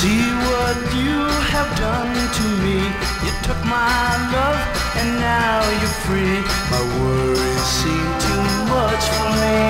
See what you have done to me. You took my love and now you're free. My worries seem too much for me.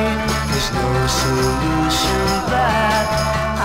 There's no solution that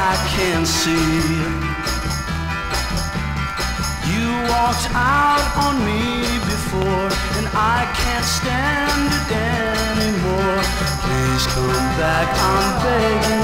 I can see. You walked out on me before and I can't stand it anymore. Please come back, I'm begging.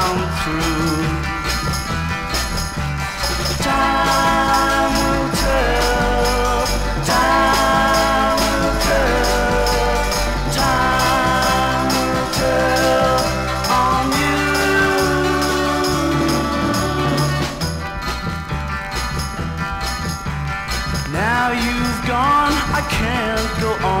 Now you've gone, I can't go on.